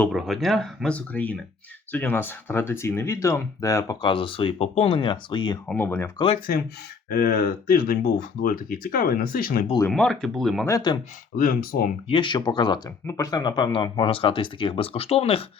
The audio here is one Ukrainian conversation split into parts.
Доброго дня, ми з України. Сьогодні у нас традиційне відео, де я показую свої поповнення, свої оновлення в колекції. Е, тиждень був доволі такий цікавий, насичений. Були марки, були монети. Одним словом, є що показати. Ну, почнемо, напевно, можна сказати, із таких безкоштовних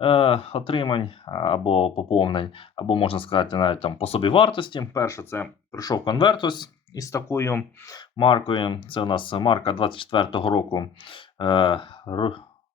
е, отримань або поповнень, або можна сказати, навіть там по собі вартості. Перше, це прийшов конверт ось із такою маркою. Це у нас марка 24-го року. Е,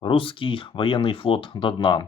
Руський воєнний флот до дна.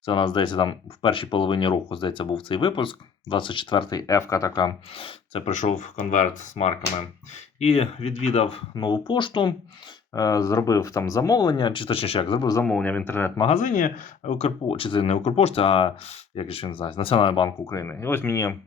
Це у нас здається там в першій половині року, здається, був цей випуск. 24-й F така. Це прийшов конверт з марками. І відвідав нову пошту. е, Зробив там замовлення, чи точніше, як зробив замовлення в інтернет-магазині Укрпо... чи це не Укрпошти, а як же він називається, Національний банк України. І ось мені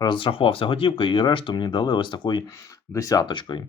розрахувався готівкою, і решту мені дали ось такою десяточкою.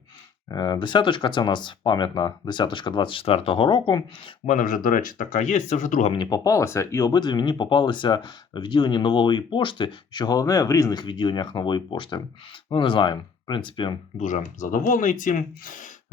Е, Десяточка це у нас пам'ятна десяточка 24-го року. У мене вже, до речі, така є. Це вже друга мені попалася, і обидві мені попалися в відділенні нової пошти, що головне в різних відділеннях нової пошти. Ну, не знаю. В принципі, дуже задоволений цим.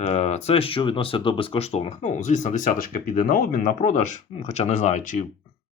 Е, Це що відноситься до безкоштовних. Ну, звісно, десяточка піде на обмін, на продаж, ну, хоча не знаю, чи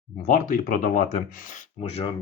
варто її продавати, тому що.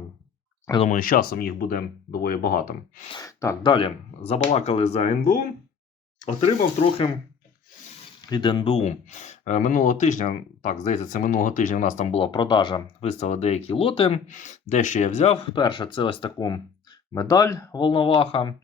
Я думаю, з часом їх буде доволі багато. Так, далі. Забалакали за НБУ. Отримав трохи від НБУ. Е, Минулого тижня, так, здається, це минулого тижня у нас там була продажа, виставили деякі лоти. Дещо я взяв. Перше, це ось таку медаль Волноваха,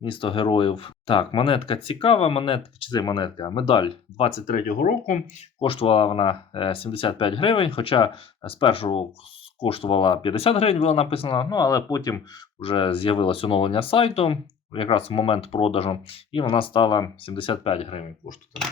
місто героїв. Так, монетка цікава, монетка, чи це монетка, медаль 23-го року. Коштувала вона е, 75 гривень, хоча спершу коштувала 50 гривень, було написано, ну але потім вже з'явилось оновлення сайту, якраз в момент продажу, і вона стала 75 гривень коштувати.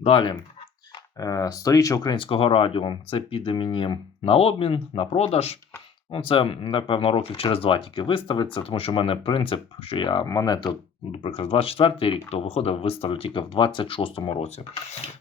Далі. е, Сторіччя українського радіо. Це піде мені на обмін, на продаж. Ну, це, напевно, років через два тільки виставиться, тому що в мене принцип, що я монети, наприклад, 24-й рік, то виходив, виставлю тільки в 26-му році.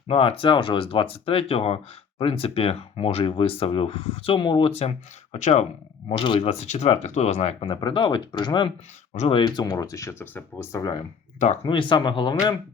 Ну, а ця вже ось 23-го. В принципі, може і виставлю в цьому році. Хоча, можливо, і 24-й, хто його знає, як мене придавить, прижме. Можливо, і в цьому році ще це все повиставляю. Так, ну і саме головне.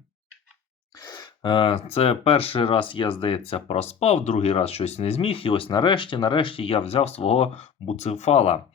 е, Це перший раз я, здається, проспав, другий раз щось не зміг. І ось нарешті, нарешті я взяв свого буцефала.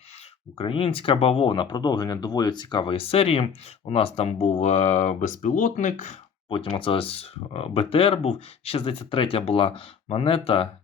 Українська бавовна. Продовження доволі цікавої серії. У нас там був е, безпілотник, потім оце ось е, БТР був. Ще, здається, третя була монета.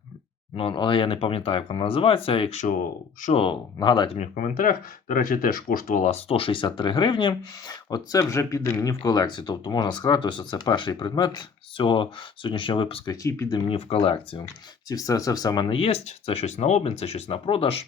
Ну, але я не пам'ятаю, як вона називається. Якщо що, нагадайте мені в коментарях. До речі, теж коштувала 163 гривні. Оце вже піде мені в колекцію. Тобто, можна сказати, ось це перший предмет з цього сьогоднішнього випуску, який піде мені в колекцію. Ці все, це все в мене є. Це щось на обмін, це щось на продаж.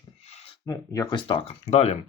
Ну, якось так. Далі.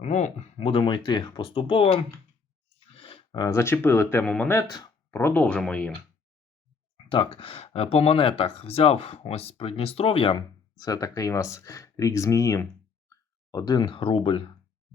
Ну, будемо йти поступово. Е, Зачепили тему монет. Продовжимо її. Так, е, по монетах взяв ось Придністров'я. Це такий у нас рік змії. 1 рубль.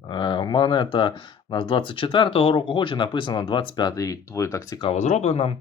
Е, Монета у нас 24-го року, хоч і написано 25 рік. Твоє так цікаво зроблено.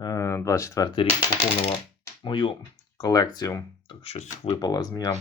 Е, 24 рік поповнила мою колекцію. Так щось випала змія.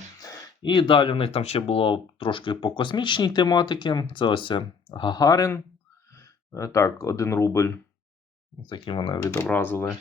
І далі в них там ще було трошки по космічній тематиці. Це ось е, Гагарин. Е, Так, 1 рубль. Такі мене відобразили.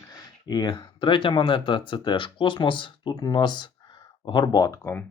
І третя монета це теж космос. Тут у нас горбатко.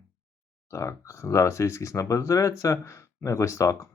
Так, зараз різкість набереться. Ну, якось так.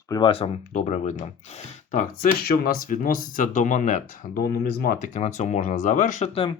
Сподіваюся, вам добре видно. Так, це що в нас відноситься до монет. До нумізматики на цьому можна завершити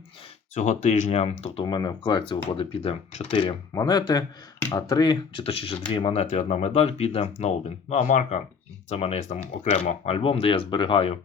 цього тижня. Тобто, в мене в колекцію виходить піде 4 монети, а 3, чи точніше 2 монети і одна медаль піде на обмін. Ну, а марка, це в мене є там окремо альбом, де я зберігаю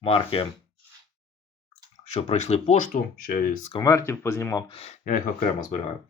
марки що пройшли пошту, я з конвертів познімав, я їх окремо зберігаю.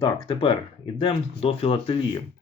Так, тепер йдемо до філателії.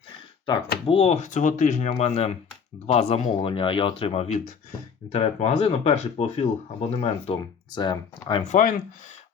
Так, було цього тижня в мене два замовлення. Я отримав від інтернет-магазину. Перший по філ абонементу це I'm Fine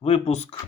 випуск.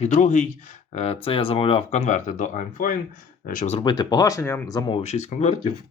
І другий е, це я замовляв конверти до I'm Fine, е, щоб зробити погашення. Замовив 6 конвертів.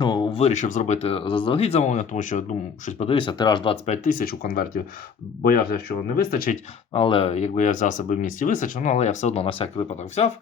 Ну, вирішив зробити заздалегідь замовлення, тому що думаю, щось подивився, тираж 25 тисяч у конвертів. Боявся, що не вистачить, але якби я взяв себе в місті вистачив, ну, але я все одно на всякий випадок взяв.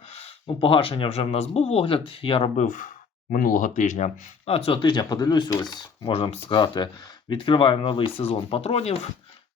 Ну, погашення вже в нас був огляд, я робив минулого тижня. А цього тижня подивлюсь, ось можна сказати, відкриваємо новий сезон патронів.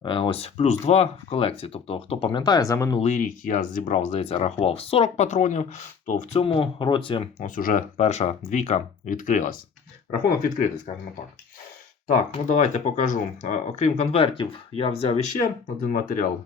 Е, Ось плюс 2 в колекції. Тобто, хто пам'ятає, за минулий рік я зібрав, здається, рахував 40 патронів, то в цьому році ось уже перша двійка відкрилась. Рахунок відкритий, скажімо так. Так, ну давайте покажу. Е, Окрім конвертів, я взяв іще один матеріал.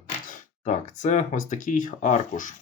Так, це ось такий аркуш.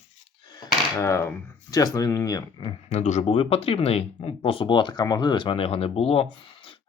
Е, чесно, він мені не дуже був і потрібний. Ну, просто була така можливість, в мене його не було.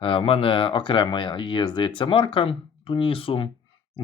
Е, в мене окремо є, здається, марка Тунісу.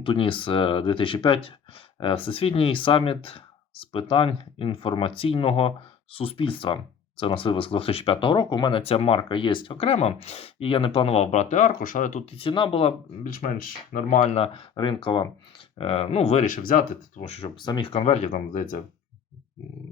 Туніс е, 2005, е, Всесвітній саміт з питань інформаційного суспільства. Це у нас випуск 2005 року. У мене ця марка є окремо, і я не планував брати аркуш, але тут і ціна була більш-менш нормальна, ринкова. Е, Ну, вирішив взяти, тому що щоб самих конвертів, там, здається,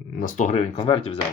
на 100 гривень конвертів взяв,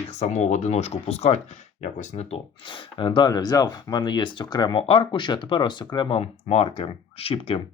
їх самого в одиночку пускати, якось не то. Е, Далі взяв, в мене є окремо аркуші, а тепер ось окремо марки, щіпки.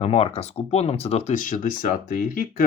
Марка з купоном, це 2010 рік.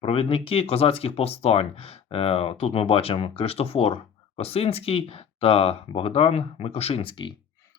Провідники козацьких повстань. Е, тут ми бачимо Криштофор Косинський та Богдан Микошинський.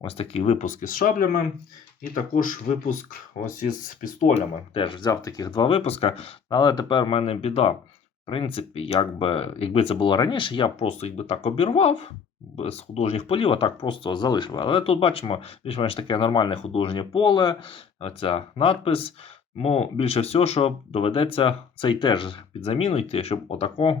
Ось такі випуски з шаблями. І також випуск ось із пістолями. Теж взяв таких два випуска. Але тепер в мене біда. В принципі, якби, якби це було раніше, я просто якби так обірвав без художніх полів, а так просто залишив. Але тут бачимо більш-менш таке нормальне художнє поле, оця надпис. Тому більше всього, що доведеться цей теж під заміну йти, щоб отако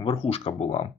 верхушка була.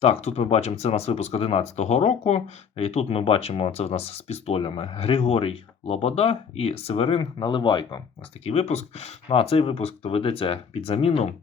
Так, тут ми бачимо, це у нас випуск 11 року. І тут ми бачимо, це в нас з пістолями Григорій Лобода і Северин Наливайко. Ось такий випуск. Ну, а цей випуск доведеться під заміну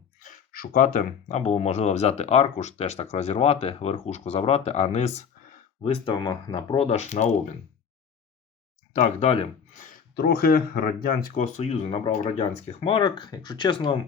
шукати, або, можливо, взяти аркуш, теж так розірвати, верхушку забрати, а низ виставимо на продаж на обмін. Так, далі. Трохи Радянського Союзу. Набрав радянських марок. Якщо чесно,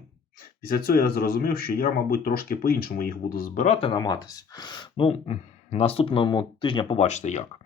після цього я зрозумів, що я, мабуть, трошки по-іншому їх буду збирати, намагатись. Ну, наступному тижні побачите як.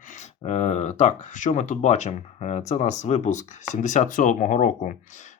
Е, так, що ми тут бачимо? Е, Це у нас випуск 77-го року.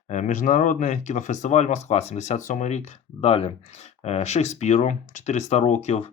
Е, Міжнародний кінофестиваль Москва, 77 рік. Далі е, Шекспіру 400 років.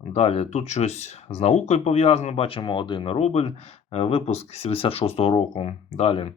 Далі тут щось з наукою пов'язано, бачимо 1 рубль. Е, Випуск 76-го року. Далі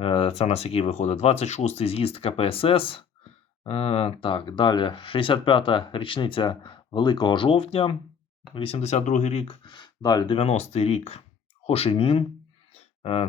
е, це у нас який виходить 26-й з'їзд КПСС. Е, Так, далі 65-та річниця Великого жовтня, 82 рік. Далі 90-й рік Хошимін.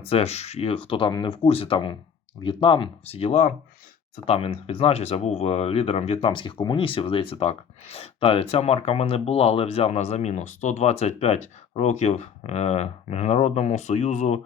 Це ж хто там не в курсі, там В'єтнам, всі діла. Це там він відзначився, був е, лідером в'єтнамських комуністів, здається так. Далі ця марка в мене була, але взяв на заміну 125 років е, Міжнародному Союзу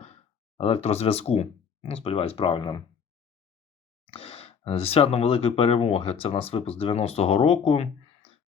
електрозв'язку. Ну, сподіваюсь, правильно. Зі святом Великої перемоги. Це в нас випуск 90-го року.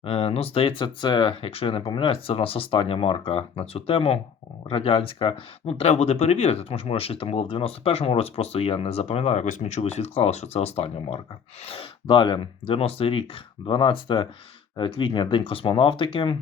Е, Ну, здається, це, якщо я не помиляюсь, це в нас остання марка на цю тему радянська. Ну, треба буде перевірити, тому що може щось там було в 91-му році, просто я не запам'ятав, якось мені чомусь відклалося, що це остання марка. Далі, 90-й рік, 12 квітня, День космонавтики.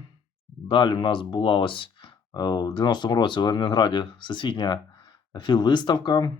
Далі в нас була ось е, в 90-му році в Ленінграді Всесвітня філвиставка.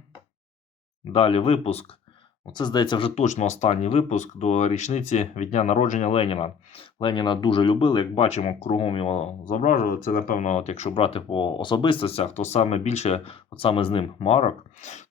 Далі випуск. Ну, Це, здається, вже точно останній випуск до річниці від дня народження Леніна. Леніна дуже любили, як бачимо, кругом його зображували. Це, напевно, от якщо брати по особистостях, то саме більше от саме з ним марок.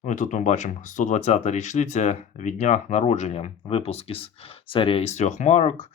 Ну і тут ми бачимо 120-та річниця від дня народження. Випуск із серія із трьох марок.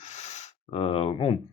Е, ну,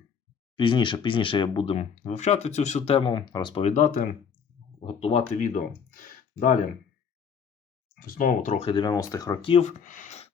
пізніше, пізніше будемо вивчати цю всю тему, розповідати, готувати відео. Далі. Знову трохи 90-х років.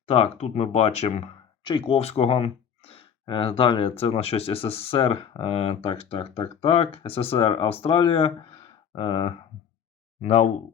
Так, тут ми бачимо Чайковського. Е, Далі це у нас щось СССР. Е, Так, так, так, так. СССР Австралія. Е, Нау...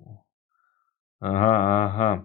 Ага, ага.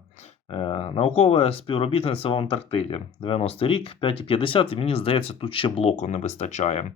Наукове співробітництво в Антарктиді. 90-й рік, 5,50. І мені здається, тут ще блоку не вистачає.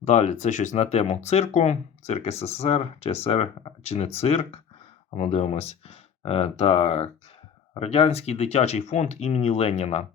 Далі це щось на тему цирку. Цирк СССР, чи СР, чи не цирк. А Ну, дивимось. Е, Так. Радянський дитячий фонд імені Леніна.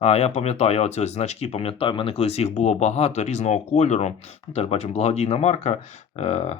А, я пам'ятаю, я оці ось значки пам'ятаю. У мене колись їх було багато різного кольору. Ну, теж бачимо благодійна марка. Е,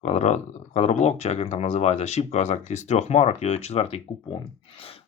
квадро, квадроблок, чи як він там називається, щіпка так, із трьох марок і четвертий купон.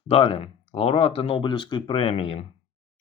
Далі. Лауреати Нобелівської премії.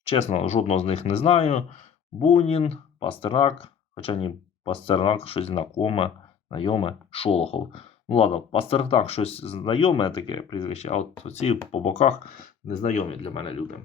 Чесно, жодного з них не знаю. Бунін, Пастернак, хоча ні, Пастернак щось знакоме, знайоме, Шолохов. Ну ладно, Пастернак щось знайоме таке прізвище, а от ці по боках незнайомі для мене люди.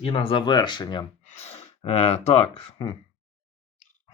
І на завершення. Е, так.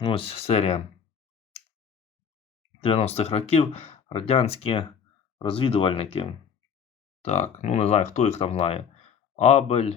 Ось серія 90-х років. Радянські розвідувальники. Так, ну не знаю, хто їх там знає. Абель,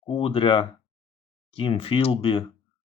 Кудря, Тім Філбі.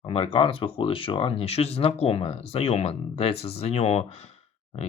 Американець виходить, що а, ні, щось знакоме, знайоме. Здається, за нього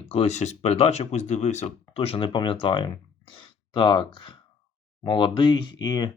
колись щось передачу якусь дивився, точно не пам'ятаю. Так, молодий і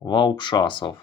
Ваупшасов.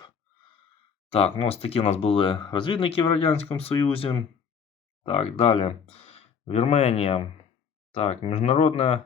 Так, ну ось такі у нас були розвідники в Радянському Союзі. Так, далі. Вірменія. Так, міжнародна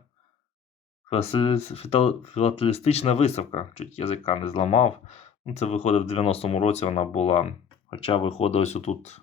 філателістична виставка. Чуть язика не зламав. Ну, це виходить в 90-му році вона була. Хоча виходить ось тут.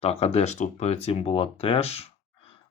Так, а де ж тут перед цим була теж?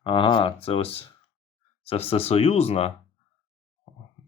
Ага, це ось це всесоюзна.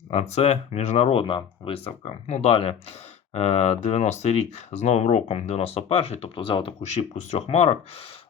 А це міжнародна виставка. Ну, далі. Е, 90-й рік з Новим роком 91-й, тобто взяв таку щіпку з трьох марок.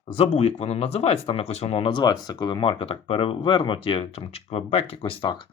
Забув, як воно називається. Там якось воно називається, коли марки так перевернуті, там чи Квебек якось так.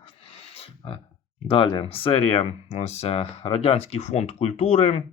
Е, Далі серія ось е, Радянський фонд культури.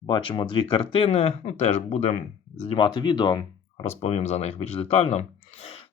Бачимо дві картини. Ну, теж будемо знімати відео, розповім за них більш детально.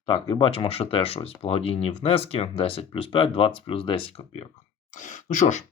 Так, і бачимо, що теж ось благодійні внески 10 плюс 5, 20 плюс 10 копійок. Ну що ж,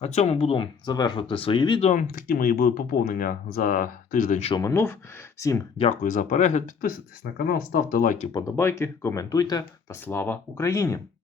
на цьому буду завершувати своє відео. Такі мої були поповнення за тиждень, що минув. Всім дякую за перегляд. Підписуйтесь на канал, ставте лайки, подобайки, коментуйте та слава Україні!